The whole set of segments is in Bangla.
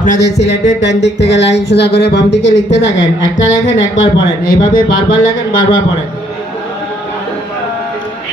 আপনাদের সিলেটের ডান দিক থেকে লাইন সোজা করে বাম দিকে লিখতে থাকেন। একটা লেখেন, একবার পড়েন। এইভাবে বারবার লেখেন, বারবার পড়েন।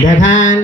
দেখান।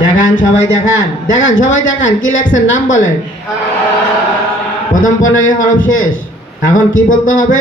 দেখান, সবাই দেখান। দেখান, সবাই দেখান, কি লেখছেন, নাম বলেন। প্রথম পনেরো হরফ শেষ। এখন কি বলতে হবে?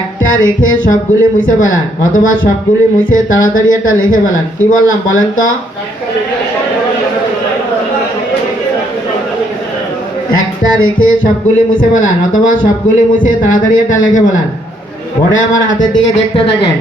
একটা রেখে সবগুলি মুছে ফেলান, অথবা সবগুলি মুছে তাড়াতাড়ি একটা লিখে ফেলান। কি বললাম, বলেন তো? একটা রেখে সবগুলি মুছে ফেলান, অথবা সবগুলি মুছে তাড়াতাড়ি একটা লিখে ফেলান। পরে আমার হাতের দিকে দেখতে থাকেন।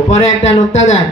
উপরে একটা নুক্তা দেন।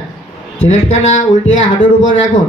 সিলেটখানা উল্টিয়ে হাঁটুর উপর রাখুন।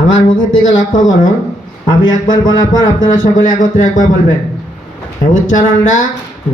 আমার মুখের দিকে লক্ষ্য করুন। আমি একবার বলার পর আপনারা সকলে একত্রে একবার বলবেন। উচ্চারণটা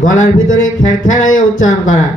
গলার ভিতরে খেড়খেড়াইয়ে উচ্চারণ করা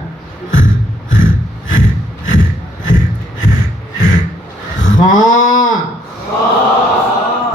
খ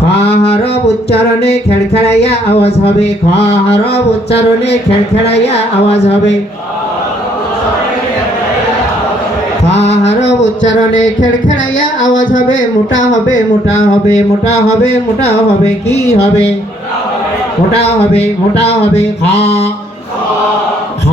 খ হরফ উচ্চারণে খেড়খেড়াইয়া আওয়াজ হবে খ হরফ উচ্চারণে খেড়খেড়াইয়া আওয়াজ হবে উচ্চারণে খেড়খেড়াইয়া আওয়াজ হবে মোটা হবে মোটা হবে মোটা হবে মোটা হবে কি হবে মোটা হবে মোটা হবে খ খ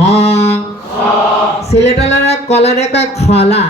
সিলেটালারা কলারে কয় খলা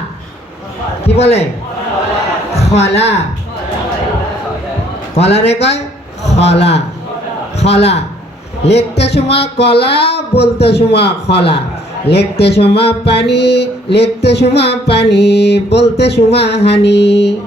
কি বলে খলা কলারে কয় খলা খলা। লিখতে সময় কলা, বলতে সময় খলা। লিখতে সময় পানি, লিখতে সময় পানি, বলতে সময় হানি।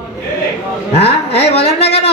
হ্যাঁ? এই বলেন না কেন?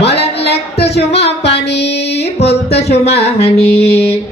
বলেন, লিখতে সময় পানি, বলতে সময় হানি।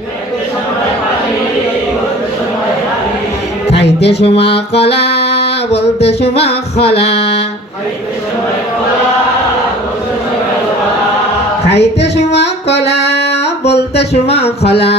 খাইতে সময় কলা, বলতে সময় খলা। খাইতে সময় কলা, বলতে সময় খলা।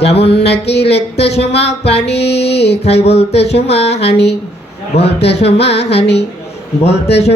যেমন নাকি লিখতে সময় পানি, খাই বলতে সময় হানি, বলতে সময় হানি, বলতে সময়